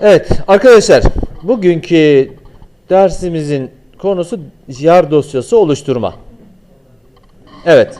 Evet arkadaşlar bugünkü dersimizin konusu jar dosyası oluşturma. Evet.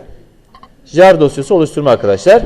Jar dosyası oluşturma arkadaşlar.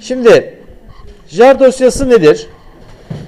Şimdi jar dosyası nedir?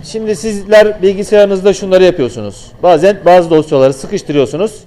Şimdi sizler bilgisayarınızda şunları yapıyorsunuz. Bazen bazı dosyaları sıkıştırıyorsunuz.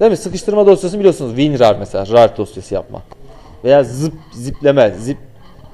Değil mi? Sıkıştırma dosyasını biliyorsunuz. WinRAR mesela. RAR dosyası yapma. Veya zip, zipleme. Zip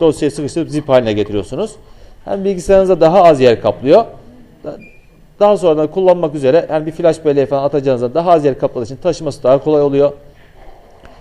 dosyayı sıkıştırıp zip haline getiriyorsunuz. Hem bilgisayarınızda daha az yer kaplıyor. Da- Daha sonra da kullanmak üzere yani bir flash belleğe falan atacağınızda daha az yer kapladığı için taşıması daha kolay oluyor.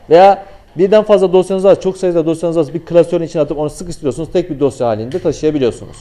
Veya birden fazla dosyanız var, çok sayıda dosyanız var, bir klasörün içine atıp onu sıkıştırıyorsunuz, tek bir dosya halinde taşıyabiliyorsunuz.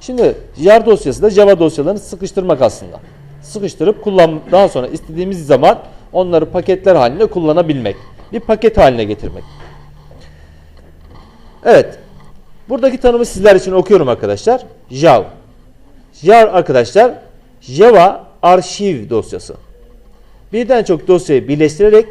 Şimdi jar dosyası da Java dosyalarını sıkıştırmak aslında. Sıkıştırıp kullan daha sonra istediğimiz zaman onları paketler halinde kullanabilmek. Bir paket haline getirmek. Evet. Buradaki tanımı sizler için okuyorum arkadaşlar. Java. Jar arkadaşlar Java arşiv dosyası. Birden çok dosyayı birleştirerek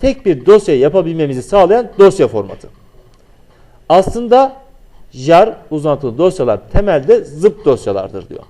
tek bir dosya yapabilmemizi sağlayan dosya formatı. Aslında jar uzantılı dosyalar temelde zip dosyalardır diyor.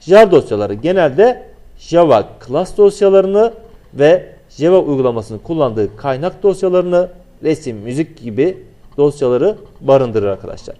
Jar dosyaları genelde Java class dosyalarını ve Java uygulamasının kullandığı kaynak dosyalarını, resim, müzik gibi dosyaları barındırır arkadaşlar.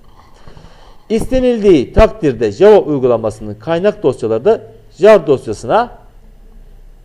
İstenildiği takdirde Java uygulamasının kaynak dosyaları da jar dosyasına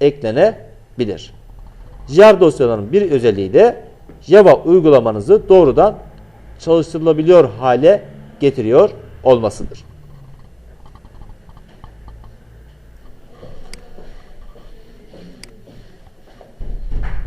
eklenebilir. Jar dosyalarının bir özelliği de Java uygulamanızı doğrudan çalıştırılabiliyor hale getiriyor olmasıdır.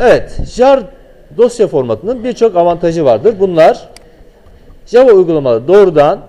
Evet, jar dosya formatının birçok avantajı vardır. Bunlar Java uygulamaları doğrudan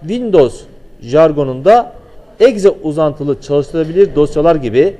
Windows jargonunda exe uzantılı çalıştırılabilir dosyalar gibi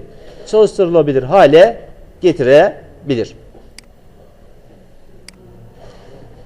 çalıştırılabilir hale getirebilir.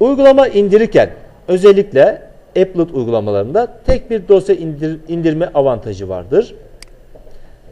Uygulama indirirken özellikle Applet uygulamalarında tek bir dosya indir- indirme avantajı vardır.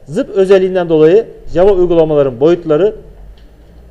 Zip özelliğinden dolayı Java uygulamaların boyutları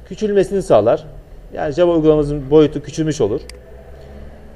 küçülmesini sağlar. Yani Java uygulamasının boyutu küçülmüş olur.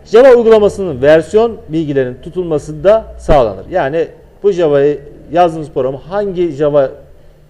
Java uygulamasının versiyon bilgilerinin tutulması da sağlanır. Yani bu Java'yı yazdığınız programı hangi Java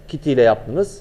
kiti ile yaptınız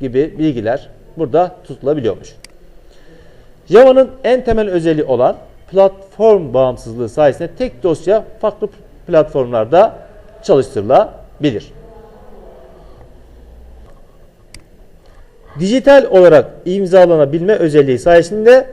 gibi bilgiler burada tutulabiliyormuş. Java'nın en temel özelliği olan platform bağımsızlığı sayesinde tek dosya farklı platformlarda çalıştırılabilir. Dijital olarak imzalanabilme özelliği sayesinde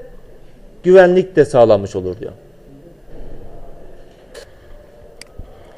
güvenlik de sağlanmış olur diyor.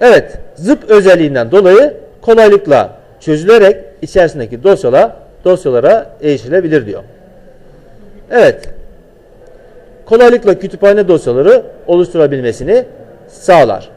Evet, zip özelliğinden dolayı kolaylıkla çözülerek içerisindeki dosyalar dosyalara erişilebilir diyor. Evet. Kolaylıkla kütüphane dosyaları oluşturabilmesini sağlar.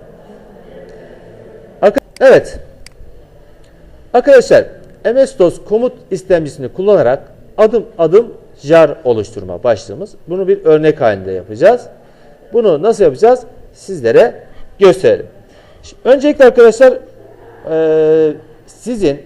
Evet. Arkadaşlar, MS-DOS komut istemcisini kullanarak adım adım jar oluşturma başlığımız. Bunu bir örnek halinde yapacağız. Bunu nasıl yapacağız? Sizlere gösterelim. Şimdi öncelikle arkadaşlar eee, sizin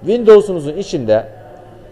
Windows'unuzun içinde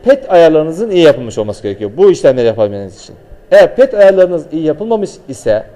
pet ayarlarınızın iyi yapılmış olması gerekiyor. Bu işlemleri yapabilmeniz için. Eğer pet ayarlarınız iyi yapılmamış ise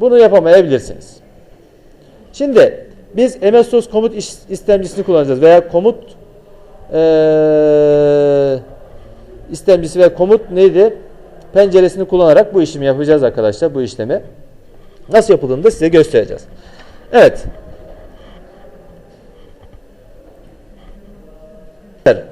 bunu yapamayabilirsiniz. Şimdi biz MS-DOS komut istemcisini kullanacağız veya komut eee istemcisi ve komut neydi? Penceresini kullanarak bu işlemi yapacağız arkadaşlar. Bu işlemi. Nasıl yapıldığını da size göstereceğiz. Evet.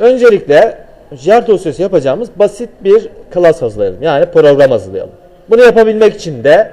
Öncelikle jar dosyası yapacağımız basit bir class hazırlayalım. Yani program hazırlayalım. Bunu yapabilmek için de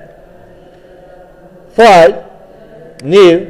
file new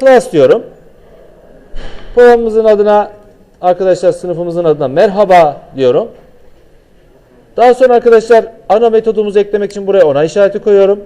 class diyorum. Programımızın adına arkadaşlar sınıfımızın adına merhaba diyorum. Daha sonra arkadaşlar ana metodumuzu eklemek için buraya ona işareti koyuyorum.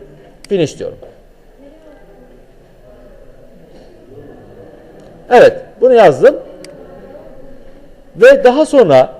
Finish diyorum. Evet, bunu yazdım. Ve daha sonra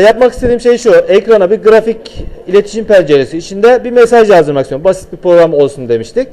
yapmak istediğim şey şu. Ekrana bir grafik iletişim penceresi içinde bir mesaj yazdırmak istiyorum. Basit bir program olsun demiştik.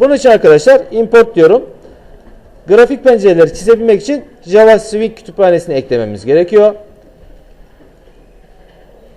Bunun için arkadaşlar import diyorum. Grafik pencereleri çizebilmek için Java Swing kütüphanesini eklememiz gerekiyor.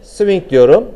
swing diyorum.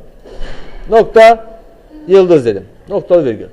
Nokta yıldız dedim. Noktalı virgül.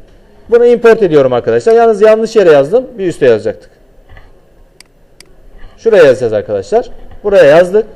Bunu import ediyorum arkadaşlar. Yalnız yanlış yere yazdım. Bir üste yazacaktık. Şuraya yazacağız arkadaşlar. Buraya yazdık.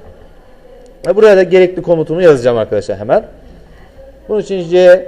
Buraya da gerekli komutumu yazacağım arkadaşlar hemen. Bunun için C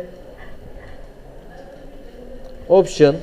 option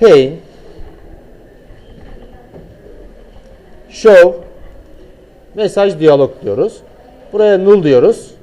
pane show mesaj diyalog diyoruz. Buraya null diyoruz.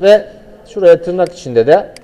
Ve şuraya tırnak içinde de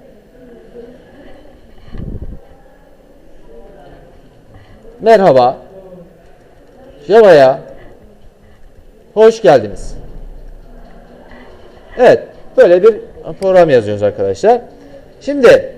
merhaba Java'ya hoş geldiniz. Evet, böyle bir program yazıyoruz arkadaşlar. Şimdi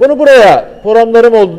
bunu buraya programlarım ol,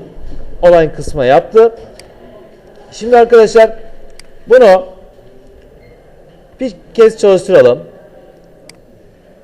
olan kısma yaptı. Şimdi arkadaşlar bunu bir kez çalıştıralım.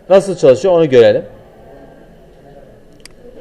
Nasıl çalışıyor onu görelim.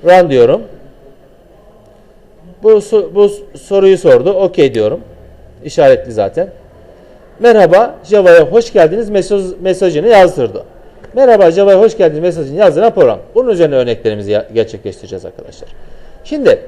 Run diyorum. Bu, bu soruyu sordu. OK diyorum. İşaretli zaten. Merhaba Java'ya hoş geldiniz mesaj, mesajını yazdırdı. Merhaba Java'ya hoş geldiniz mesajını yazdıran program. Bunun üzerine örneklerimizi gerçekleştireceğiz arkadaşlar. Şimdi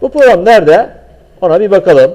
bu program nerede? Ona bir bakalım.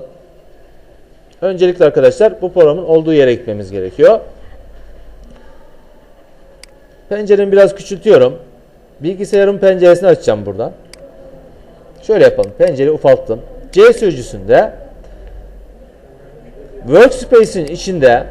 Öncelikle arkadaşlar bu programın olduğu yere gitmemiz gerekiyor. Penceremi biraz küçültüyorum. Bilgisayarın penceresini açacağım buradan. Şöyle yapalım. Pencereyi ufalttım. C sürücüsünde Workspace'in içinde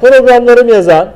programlarım yazan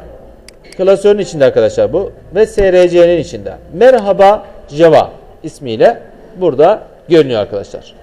klasörün içinde arkadaşlar bu ve SRC'nin içinde. Merhaba Java ismiyle burada görünüyor arkadaşlar.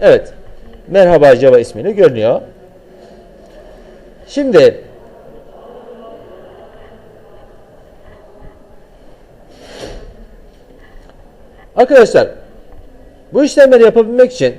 Evet. Merhaba Java ismiyle görünüyor. Şimdi Arkadaşlar bu işlemleri yapabilmek için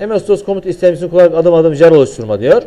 MS-DOS komut istemcisini kullanarak adım adım jar oluşturma diyor.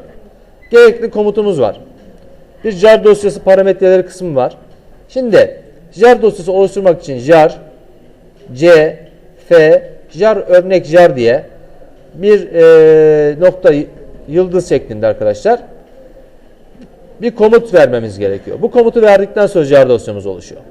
Gerekli komutumuz var. Bir jar dosyası parametreleri kısmı var. Şimdi jar dosyası oluşturmak için jar c f jar örnek jar diye bir e, nokta yıldız şeklinde arkadaşlar bir komut vermemiz gerekiyor. Bu komutu verdikten sonra jar dosyamız oluşuyor.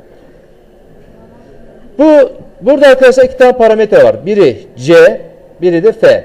Bu burada arkadaşlar iki tane parametre var. Biri C, biri de F.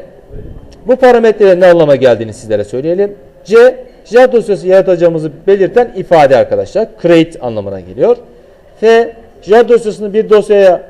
Bu parametrelerin ne anlama geldiğini sizlere söyleyelim. C, jar dosyası yaratacağımızı belirten ifade arkadaşlar. Create anlamına geliyor. F, jar dosyasını bir dosyaya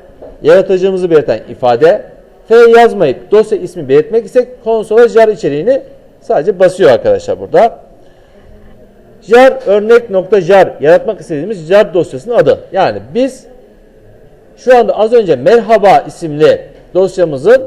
yaratacağımızı belirten ifade. F yazmayıp dosya ismi belirtmek ise konsola jar içeriğini sadece basıyor arkadaşlar burada. jar örnek nokta jar yaratmak istediğimiz jar dosyasının adı. Yani biz şu anda az önce merhaba isimli dosyamızın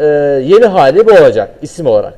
e, yeni hali bu olacak isim olarak.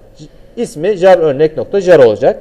İsmi jar örnek nokta jar olacak.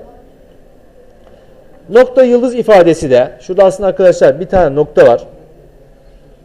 Nokta yıldız ifadesi de şurada aslında arkadaşlar bir tane nokta var.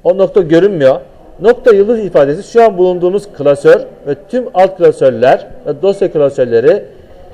O nokta görünmüyor. Nokta yıldız ifadesi şu an bulunduğumuz klasör ve tüm alt klasörler ve dosya klasörleri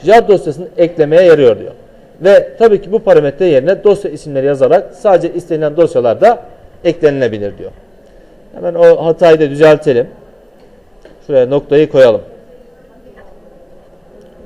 jar dosyasını eklemeye yarıyor diyor. Ve tabii ki bu parametre yerine dosya isimleri yazarak sadece istenilen dosyalarda eklenilebilir diyor. Hemen o hatayı da düzeltelim. Şuraya noktayı koyalım.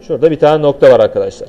Şurada bir tane nokta var arkadaşlar.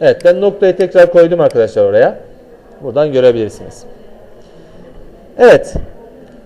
Evet ben noktayı tekrar koydum arkadaşlar oraya. Buradan görebilirsiniz. Evet.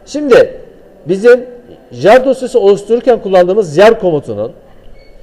Şimdi bizim jar dosyası oluştururken kullandığımız jar komutunun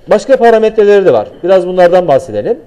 başka parametreleri de var. Biraz bunlardan bahsedelim.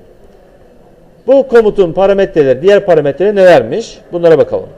Bu komutun parametreleri, diğer parametreleri nelermiş? Bunlara bakalım.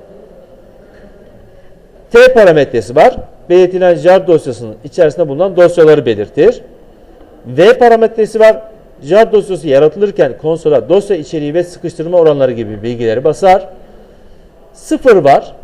T parametresi var. Belirtilen jar dosyasının içerisinde bulunan dosyaları belirtir. V parametresi var. Jar dosyası yaratılırken konsola dosya içeriği ve sıkıştırma oranları gibi bilgileri basar. Sıfır var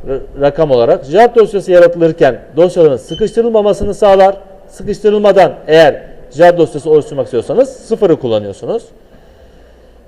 rakam olarak. Jar dosyası yaratılırken dosyaların sıkıştırılmamasını sağlar. Sıkıştırılmadan eğer jar dosyası oluşturmak istiyorsanız sıfırı kullanıyorsunuz.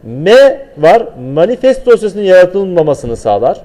M var. Manifest dosyasının yaratılmamasını sağlar.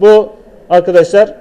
Bu arkadaşlar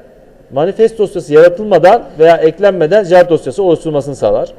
manifest dosyası yaratılmadan veya eklenmeden jar dosyası oluşturulmasını sağlar.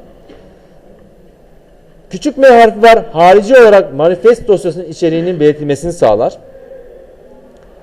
Küçük M harfi var. Harici olarak manifest dosyasının içeriğinin belirtilmesini sağlar.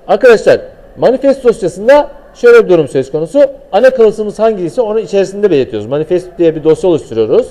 Arkadaşlar manifest dosyasında şöyle bir durum söz konusu. Ana klasımız hangisi onu içerisinde belirtiyoruz. Manifest diye bir dosya oluşturuyoruz.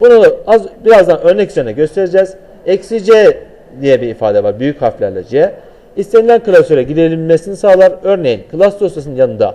Bunu az birazdan örnek üzerine göstereceğiz. Eksi C diye bir ifade var büyük harflerle C. İstenilen klasöre giderilmesini sağlar. Örneğin klas dosyasının yanında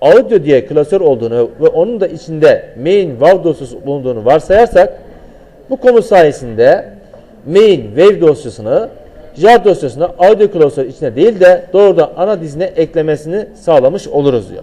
audio diye klasör olduğunu ve onun da içinde main wow dosyası bulunduğunu varsayarsak bu komut sayesinde main wave dosyasını jar dosyasını audio klasör içine değil de doğrudan ana dizine eklemesini sağlamış oluruz diyor.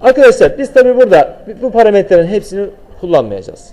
Arkadaşlar biz tabi burada bu parametrelerin hepsini kullanmayacağız.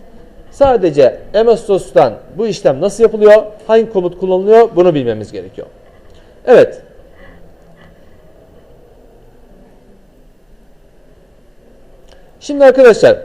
Sadece MS-DOS'tan bu işlem nasıl yapılıyor, hangi komut kullanılıyor bunu bilmemiz gerekiyor. Evet. Şimdi arkadaşlar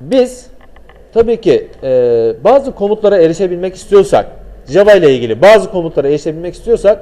biz tabii ki e, bazı komutlara erişebilmek istiyorsak Java ile ilgili bazı komutlara erişebilmek istiyorsak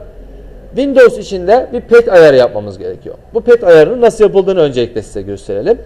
Windows içinde bir pet ayarı yapmamız gerekiyor. Bu pet ayarının nasıl yapıldığını öncelikle size gösterelim.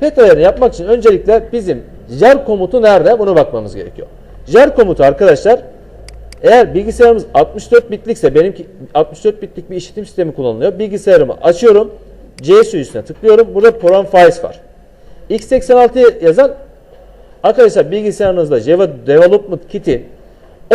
Pet ayarını yapmak için öncelikle bizim jar komutu nerede bunu bakmamız gerekiyor. Jar komutu arkadaşlar eğer bilgisayarımız 64 bitlikse benimki 64 bitlik bir işletim sistemi kullanılıyor. Bilgisayarımı açıyorum. C sürücüsüne tıklıyorum. Burada program files var. x86 yazan arkadaşlar bilgisayarınızda Java Development Kit'in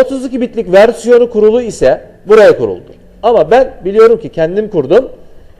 32 bitlik versiyonu kurulu ise buraya kuruldur. Ama ben biliyorum ki kendim kurdum.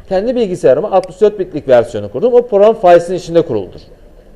Kendi bilgisayarıma 64 bitlik versiyonu kurdum. O program files'in içinde kuruludur.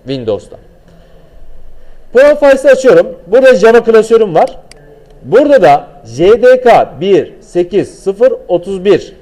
Windows'ta. Program files'i açıyorum. Burada Java klasörüm var. Burada da JDK 18031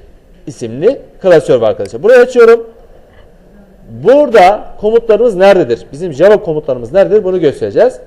isimli klasör var arkadaşlar. Burayı açıyorum. Burada komutlarımız nerededir? Bizim Java komutlarımız nerededir? Bunu göstereceğiz.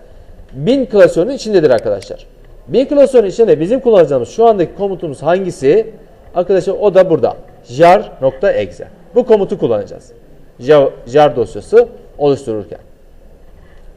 Bin klasörünün içindedir arkadaşlar. Bin klasörünün içinde bizim kullanacağımız şu andaki komutumuz hangisi? Arkadaşlar o da burada. jar.exe. Bu komutu kullanacağız. Jar, jar dosyası oluştururken.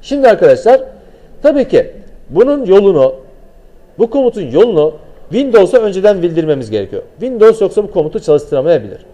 Şimdi arkadaşlar tabii ki bunun yolunu bu komutun yolunu Windows'a önceden bildirmemiz gerekiyor. Windows yoksa bu komutu çalıştıramayabilir.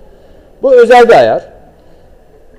Bu özel bir ayar.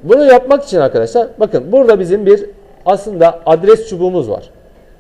Bunu yapmak için arkadaşlar bakın burada bizim bir aslında adres çubuğumuz var.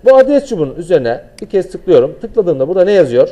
Bu adres çubuğunun üzerine bir kez tıklıyorum. Tıkladığımda burada ne yazıyor?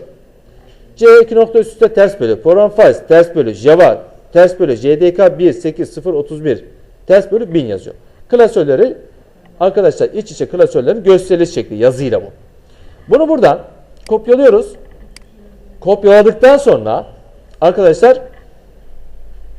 C2 nokta üst üste ters bölü program files ters bölü java ters bölü jdk 18031 ters bölü 1000 yazıyor. Klasörleri arkadaşlar iç içe klasörlerin gösteriliş şekli yazıyla bu. Bunu buradan kopyalıyoruz. Kopyaladıktan sonra arkadaşlar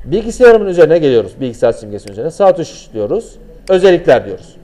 bilgisayarımın üzerine geliyoruz. Bilgisayar simgesinin üzerine sağ tuş diyoruz. Özellikler diyoruz.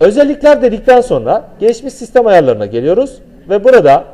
Özellikler dedikten sonra gelişmiş sistem ayarlarına geliyoruz ve burada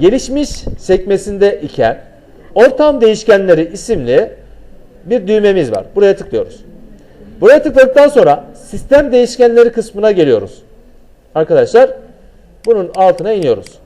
gelişmiş sekmesinde iken ortam değişkenleri isimli bir düğmemiz var. Buraya tıklıyoruz. Buraya tıkladıktan sonra sistem değişkenleri kısmına geliyoruz. Arkadaşlar bunun altına iniyoruz.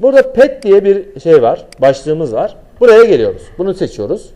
Burada pet diye bir şey var. Başlığımız var. Buraya geliyoruz. Bunu seçiyoruz.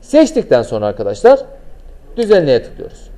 Seçtikten sonra arkadaşlar düzenleye tıklıyoruz.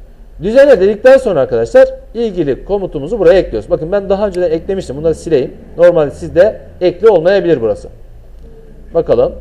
Düzenle dedikten sonra arkadaşlar ilgili komutumuzu buraya ekliyoruz. Bakın ben daha önce de eklemiştim. Bunları sileyim. Normalde sizde ekli olmayabilir burası. Bakalım.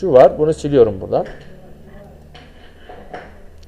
Şu var. Bunu siliyorum buradan.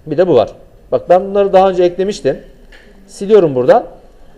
Bir de bu var. Bak ben bunları daha önce eklemiştim. Siliyorum buradan.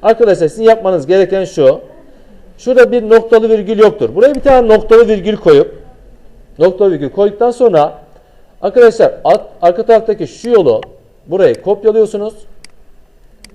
Arkadaşlar sizin yapmanız gereken şu. Şurada bir noktalı virgül yoktur. Buraya bir tane noktalı virgül koyup noktalı virgül koyduktan sonra arkadaşlar alt, arka taraftaki şu yolu burayı kopyalıyorsunuz.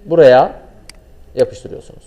Buraya yapıştırıyorsunuz.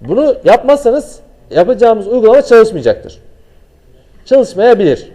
Bunu yapmazsanız yapacağımız uygulama çalışmayacaktır. Çalışmayabilir.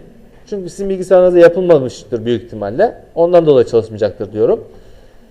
Çünkü sizin bilgisayarınızda yapılmamıştır büyük ihtimalle. Ondan dolayı çalışmayacaktır diyorum.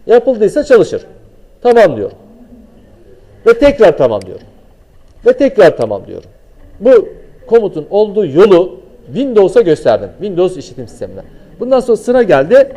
Yapıldıysa çalışır. Tamam diyorum. Ve tekrar tamam diyorum. Ve tekrar tamam diyorum. Bu komutun olduğu yolu Windows'a gösterdim. Windows işletim sistemine. Bundan sonra sıra geldi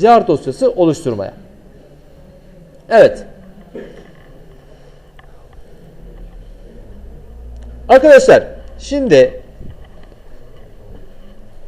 jar dosyası oluşturmaya. Evet. Arkadaşlar şimdi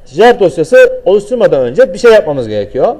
jar dosyası oluşturmadan önce bir şey yapmamız gerekiyor.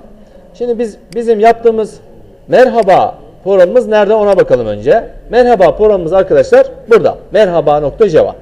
Şimdi biz bizim yaptığımız merhaba programımız nerede ona bakalım önce. Merhaba programımız arkadaşlar burada. Merhaba.java.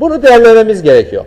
Bunu değerlememiz gerekiyor.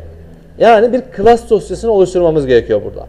Yani bir class dosyasını oluşturmamız gerekiyor burada.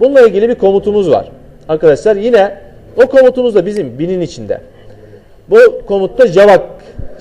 Bununla ilgili bir komutumuz var. Arkadaşlar yine o komutumuz da bizim binin içinde. Bu komutta java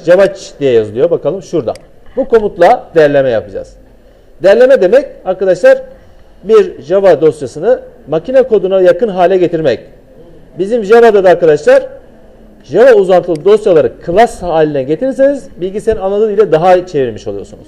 java diye yazılıyor. Bakalım şurada. Bu komutla derleme yapacağız. Derleme demek arkadaşlar bir Java dosyasını makine koduna yakın hale getirmek. Bizim Java'da da arkadaşlar Java uzantılı dosyaları class haline getirirseniz bilgisayarın anladığı dile daha çevirmiş oluyorsunuz.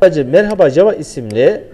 Sadece Merhaba Java isimli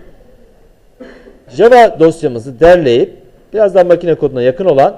Java dosyamızı derleyip birazdan makine koduna yakın olan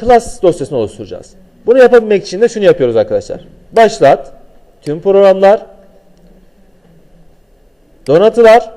class dosyasını oluşturacağız. Bunu yapabilmek için de şunu yapıyoruz arkadaşlar. Başlat, tüm programlar, donatılar,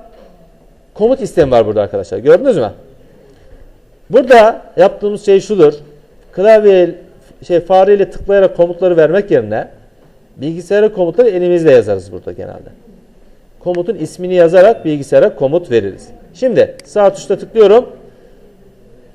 komut istemi var burada arkadaşlar. Gördünüz mü? Burada yaptığımız şey şudur. Klavye şey fareyle tıklayarak komutları vermek yerine bilgisayara komutları elimizle yazarız burada genelde. Komutun ismini yazarak bilgisayara komut veririz. Şimdi sağ tuşla tıklıyorum.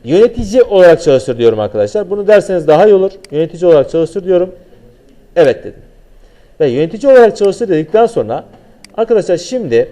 Yönetici olarak çalıştır diyorum arkadaşlar. Bunu derseniz daha iyi olur. Yönetici olarak çalıştır diyorum. Evet dedim. Ve yönetici olarak çalıştır dedikten sonra arkadaşlar şimdi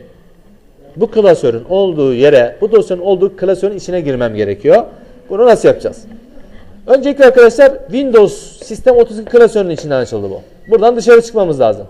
bu klasörün olduğu yere, bu dosyanın olduğu klasörün içine girmem gerekiyor. Bunu nasıl yapacağız? Öncelikle arkadaşlar Windows Sistem 32 klasörünün içinden açıldı bu. Buradan dışarı çıkmamız lazım.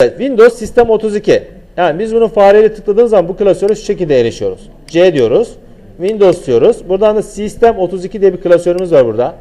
Evet, Windows Sistem 32. Yani biz bunu fareyle tıkladığımız zaman bu klasöre şu şekilde erişiyoruz. C diyoruz. Windows diyoruz. Buradan da Sistem 32 diye bir klasörümüz var burada.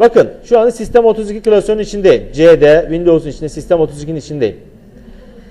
Bakın şu anda Sistem 32 klasörünün içindeyim. C'de Windows'un içinde Sistem 32'nin içindeyim.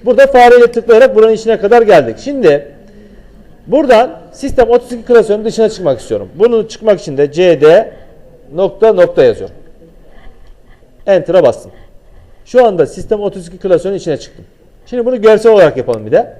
Burada fareyle tıklayarak buranın içine kadar geldik. Şimdi buradan Sistem 32 klasörünün dışına çıkmak istiyorum. Bunu çıkmak için de CD nokta nokta yazıyorum. Enter'a bastım. Şu anda Sistem 32 klasörünün içine çıktım. Şimdi bunu görsel olarak yapalım bir de.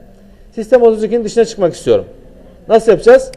Sistem 32'nin dışına çıkmak istiyorum. Nasıl yapacağız?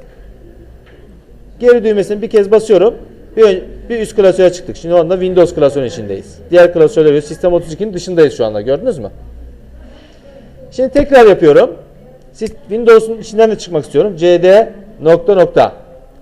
Geri düğmesini bir kez basıyorum. Bir, bir üst klasöre çıktık. Şimdi o anda Windows klasörünün içindeyiz. Diğer klasörler Sistem 32'nin dışındayız şu anda. Gördünüz mü? Şimdi tekrar yapıyorum. Siz Windows'un içinden de çıkmak istiyorum. CD nokta nokta.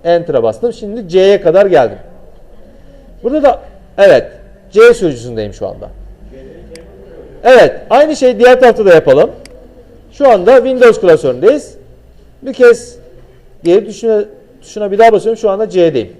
Enter'a bastım. Şimdi C'ye kadar geldim. Burada da evet C sürücüsündeyim şu anda. Evet aynı şeyi diğer tarafta da yapalım. Şu anda Windows klasöründeyiz. Bir kez geri tuşuna, tuşuna bir daha basıyorum. Şu anda C'deyim.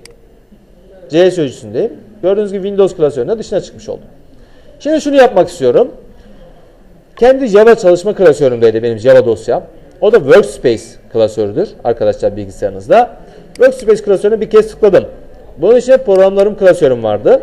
C sürücüsündeyim. Gördüğünüz gibi Windows klasöründe dışına çıkmış oldum. Şimdi şunu yapmak istiyorum. Kendi Java çalışma klasörümdeydi benim Java dosyam. O da Workspace klasörüdür arkadaşlar bilgisayarınızda. Workspace klasörüne bir kez tıkladım. Bunun içinde programlarım klasörüm vardı.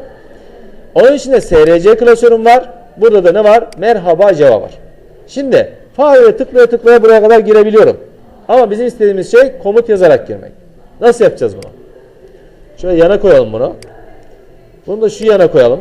Onun içinde SRC klasörüm var. Burada da ne var? Merhaba Java var. Şimdi fareyle tıklaya tıklaya buraya kadar girebiliyorum. Ama bizim istediğimiz şey komut yazarak girmek. Nasıl yapacağız bunu? Şöyle yana koyalım bunu. Bunu da şu yana koyalım.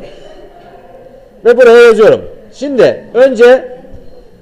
Ve buraya yazıyorum. Şimdi önce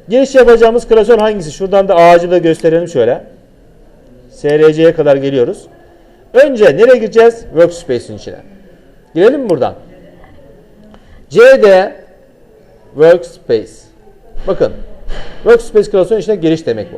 giriş yapacağımız klasör hangisi? Şuradan da ağacı da gösterelim şöyle. SRC'ye kadar geliyoruz. Önce nereye gireceğiz? Workspace'in içine. Girelim mi buradan? CD Workspace. Bakın. Workspace klasörün içine giriş demek bu.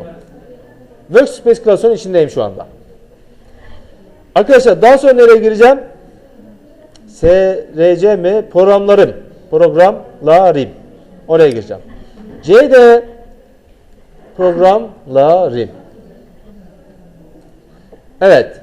Workspace klasörün içindeyim şu anda. Arkadaşlar daha sonra nereye gireceğim? SRC mi? Programlarım. Programlarım. Oraya gireceğim. CD programlarım. Evet.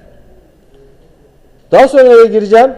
Daha sonra nereye gireceğim?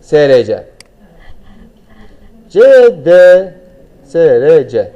SRC. CD SRC.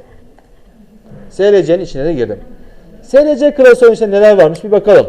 SRC'nin içine de girdim. SRC klasörün içinde neler varmış bir bakalım.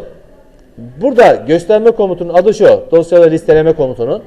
Burada gösterme komutunun adı şu. Dosyaları listeleme komutunun.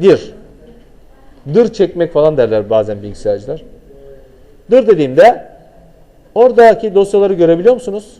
Dir. Dır çekmek falan derler bazen bilgisayarcılar. Dır dediğimde oradaki dosyaları görebiliyor musunuz?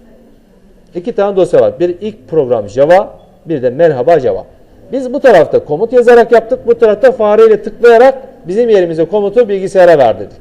İki tane dosya var. Bir ilk program Java, bir de merhaba Java. Biz bu tarafta komut yazarak yaptık. Bu tarafta fareyle tıklayarak bizim yerimize komutu bilgisayara verdirdik.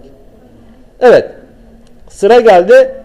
Evet. Sıra geldi.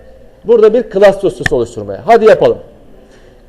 Burada bir class dosyası oluşturmaya. Hadi yapalım.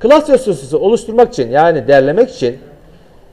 Class dosyası oluşturmak için yani derlemek için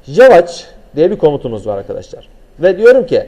javaç diye bir komutumuz var arkadaşlar. Ve diyorum ki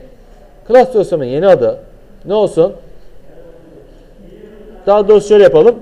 class dosyamın yeni adı ne olsun? Daha doğrusu şöyle yapalım.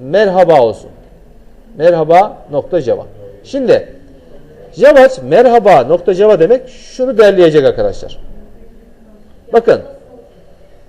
Merhaba olsun. Merhaba nokta Java. Şimdi Javaç merhaba nokta Java demek şunu derleyecek arkadaşlar. Bakın.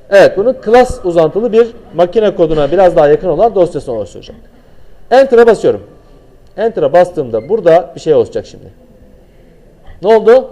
Evet bunun class uzantılı bir makine koduna biraz daha yakın olan dosyasını oluşturacak. Enter'a basıyorum. Enter'a bastığımda burada bir şey olacak şimdi. Ne oldu?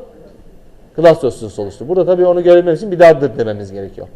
Class dosyası oluştu. Burada tabii onu görebilmemiz için bir daha dır dememiz gerekiyor.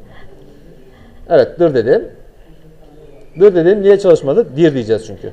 Evet dır dedim. Dır dedim niye çalışmadı? Dir diyeceğiz çünkü.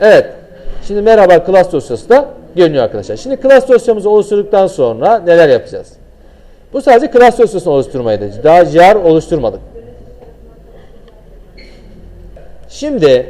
Evet. Şimdi merhaba class dosyası da görünüyor arkadaşlar. Şimdi class dosyamızı oluşturduktan sonra neler yapacağız? Bu sadece class dosyasını oluşturmaydı. Daha jar oluşturmadık. Şimdi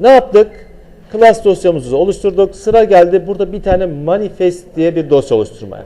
ne yaptık? Class dosyamızı oluşturduk. Sıra geldi burada bir tane manifest diye bir dosya oluşturmaya.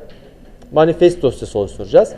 Manifest dosyası oluşturacağız.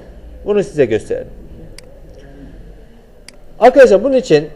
Bunu size gösterelim. Arkadaşlar bunun için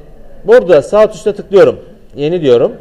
burada sağ tuşla tıklıyorum. Yeni diyorum.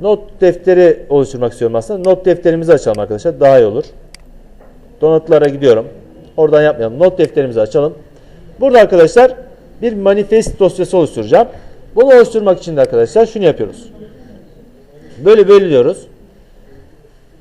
Not defteri oluşturmak istiyorum aslında. Not defterimizi açalım arkadaşlar. Daha iyi olur. Donatlara gidiyorum. Oradan yapmayalım. Not defterimizi açalım. Burada arkadaşlar bir manifest dosyası oluşturacağım. Bunu oluşturmak için de arkadaşlar şunu yapıyoruz. Böyle böyle diyoruz.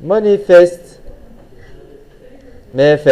Manifest mf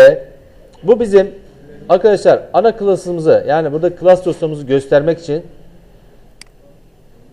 bu bizim arkadaşlar ana klasımızı yani burada klas dosyamızı göstermek için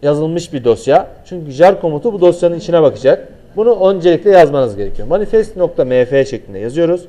yazılmış bir dosya. Çünkü jar komutu bu dosyanın içine bakacak. Bunu öncelikle yazmanız gerekiyor. Manifest.mf şeklinde yazıyoruz.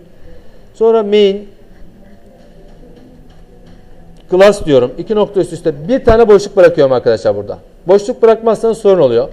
Sonra main class diyorum. İki nokta üst üste bir tane boşluk bırakıyorum arkadaşlar burada. Boşluk bırakmazsanız sorun oluyor.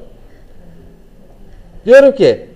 Diyorum ki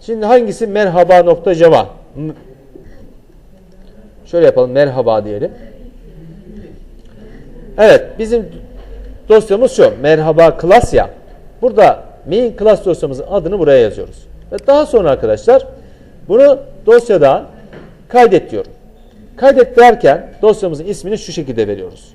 şimdi hangisi merhaba java şöyle yapalım merhaba diyelim. Evet bizim dosyamız şu merhaba class ya. Burada main class dosyamızın adını buraya yazıyoruz. Ve daha sonra arkadaşlar bunu dosyadan kaydet diyorum. Kaydet derken dosyamızın ismini şu şekilde veriyoruz.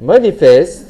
Manifest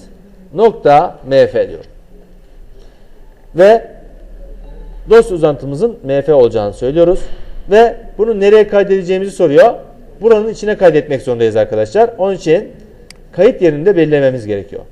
nokta mf diyorum. Ve dosya uzantımızın mf olacağını söylüyoruz. Ve bunu nereye kaydedeceğimizi soruyor. Buranın içine kaydetmek zorundayız arkadaşlar. Onun için kayıt yerini de belirlememiz gerekiyor.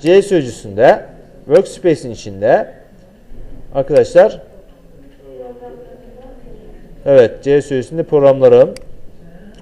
C sözcüsünde workspace'in içinde arkadaşlar Evet C sözcüsünde programlarım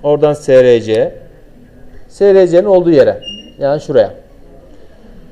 Oradan SRC. SRC'nin olduğu yere. Yani şuraya.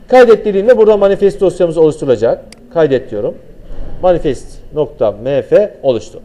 Kaydet dediğimde burada manifest dosyamız oluşturulacak. Kaydet diyorum. Manifest.mf oluştu.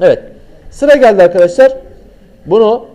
Evet. Sıra geldi arkadaşlar. Bunu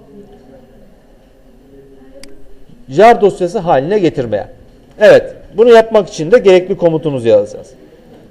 jar dosyası haline getirmeye. Evet. Bunu yapmak için de gerekli komutumuzu yazacağız.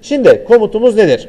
Şimdi komutumuz nedir?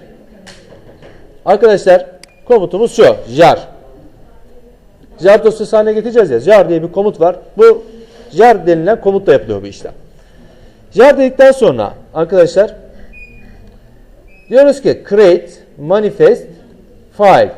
Arkadaşlar komutumuz şu. jar jar dosyası haline getireceğiz ya. jar diye bir komut var. Bu jar denilen komutla yapılıyor bu işlem. jar dedikten sonra arkadaşlar diyoruz ki create manifest file.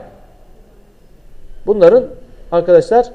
Bunların arkadaşlar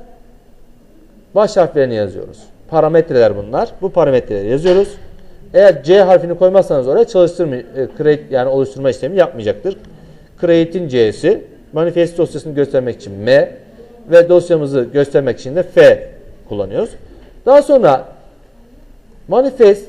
baş harflerini yazıyoruz. Parametreler bunlar. Bu parametreleri yazıyoruz. Eğer C harfini koymazsanız oraya çalıştırma, e, create yani oluşturma işlemi yapmayacaktır. Create'in C'si, manifest dosyasını göstermek için M, ve dosyamızı göstermek için de F kullanıyoruz. Daha sonra manifest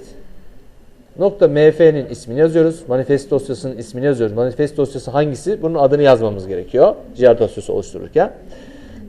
nokta mf'nin ismini yazıyoruz. Manifest dosyasının ismini yazıyoruz. Manifest dosyası hangisi? Bunun adını yazmamız gerekiyor. Jar dosyası oluştururken.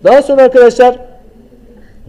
Daha sonra arkadaşlar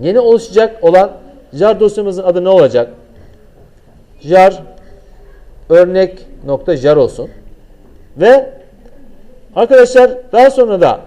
yeni oluşacak olan jar dosyamızın adı ne olacak? jar örnek nokta jar olsun. Ve arkadaşlar daha sonra da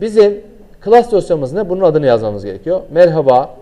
bizim Class dosyamız ne? Bunun adını yazmamız gerekiyor. Merhaba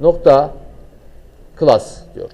nokta class diyor.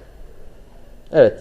Evet.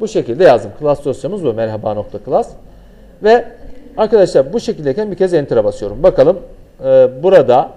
Bu şekilde yazdım. Class dosyamız bu. Merhaba nokta class. Ve arkadaşlar bu şekildeyken bir kez enter'a basıyorum. Bakalım e, burada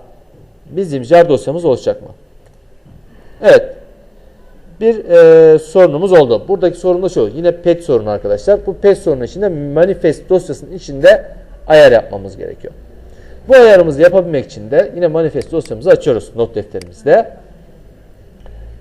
bizim jar dosyamız olacak mı? Evet. Bir e, sorunumuz oldu. Buradaki sorun da şu. Yine pet sorunu arkadaşlar. Bu pet sorunun içinde manifest dosyasının içinde ayar yapmamız gerekiyor. Bu ayarımızı yapabilmek için de yine manifest dosyamızı açıyoruz not defterimizde.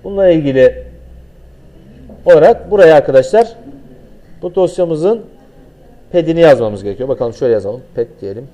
Bununla ilgili olarak buraya arkadaşlar bu dosyamızın pedini yazmamız gerekiyor. Bakalım şöyle yazalım. Ped diyelim.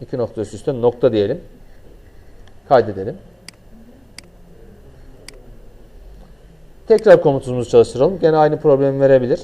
İki nokta üst üste nokta diyelim. Kaydedelim. Tekrar komutumuzu çalıştıralım. Gene aynı problemi verebilir.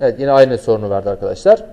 Evet yine aynı sorunu verdi arkadaşlar.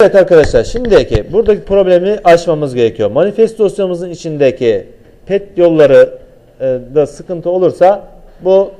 Evet arkadaşlar şimdiki buradaki problemi aşmamız gerekiyor. Manifest dosyamızın içindeki pet yolları e, da sıkıntı olursa bu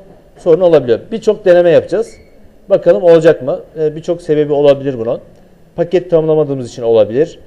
sorun olabiliyor. Birçok deneme yapacağız. Bakalım olacak mı? Ee, Birçok sebebi olabilir bunun. Paket tamamlamadığımız için olabilir.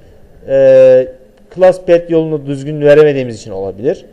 Ee, class pet yolunu düzgün veremediğimiz için olabilir.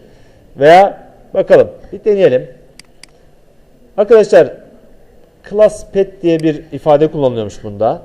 Veya bakalım bir deneyelim. Arkadaşlar class pet diye bir ifade kullanılıyormuş bunda.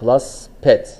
Class pet.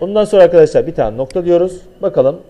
Ondan sonra arkadaşlar bir tane nokta diyoruz. Bakalım.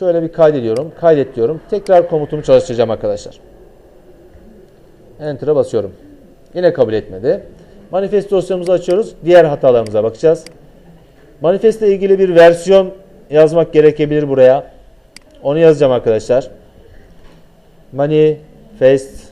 Şöyle bir kaydediyorum. Kaydet diyorum. Tekrar komutumu çalıştıracağım arkadaşlar. Enter'a basıyorum. Yine kabul etmedi. Manifest dosyamızı açıyoruz. Diğer hatalarımıza bakacağız. Manifestle ilgili bir versiyon yazmak gerekebilir buraya. Onu yazacağım arkadaşlar. Manifest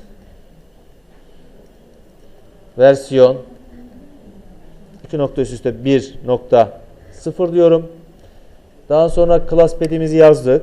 versiyon 2 nokta üst üste 1 nokta 0 diyorum. Daha sonra class pet'imizi yazdık.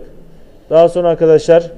Daha sonra arkadaşlar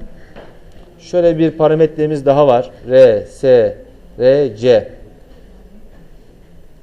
şöyle bir parametremiz daha var. R, S, R, C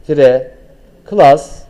tire class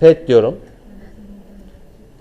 pet diyorum.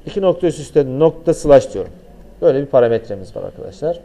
İki nokta üst üste nokta slash diyorum. Böyle bir parametremiz var arkadaşlar.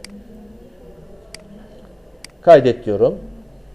Kaydet diyorum.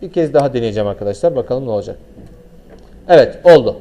Bir kez daha deneyeceğim arkadaşlar. Bakalım ne olacak. Evet oldu.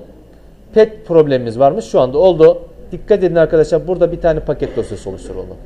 Pet problemimiz varmış. Şu anda oldu. Dikkat edin arkadaşlar. Burada bir tane paket dosyası oluşturuldu.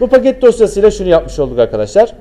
Bu paket dosyasıyla şunu yapmış olduk arkadaşlar.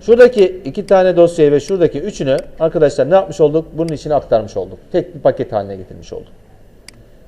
Şuradaki iki tane dosyayı ve şuradaki üçünü arkadaşlar ne yapmış olduk? Bunun içine aktarmış olduk. Tek bir paket haline getirmiş olduk.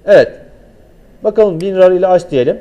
Evet. Bakalım WinRAR ile aç diyelim.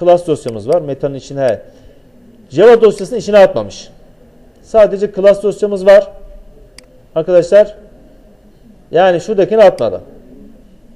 Class dosyamız var. Meta'nın içine Java dosyasını içine atmamış. Sadece class dosyamız var. Arkadaşlar yani şuradakini atmadı.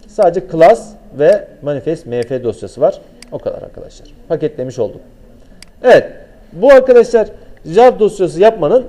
Sadece class ve manifest mf dosyası var. O kadar arkadaşlar. Paketlemiş olduk. Evet. Bu arkadaşlar jar dosyası yapmanın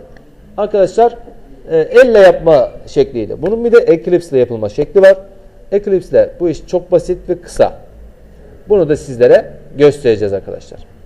arkadaşlar e, elle yapma şekliydi. Bunun bir de Eclipse ile yapılma şekli var. Eclipse ile bu iş çok basit ve kısa. Bunu da sizlere göstereceğiz arkadaşlar.